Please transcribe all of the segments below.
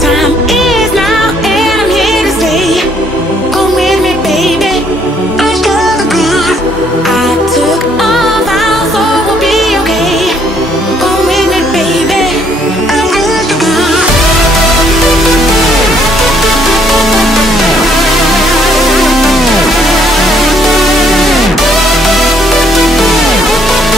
time.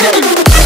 Let's go.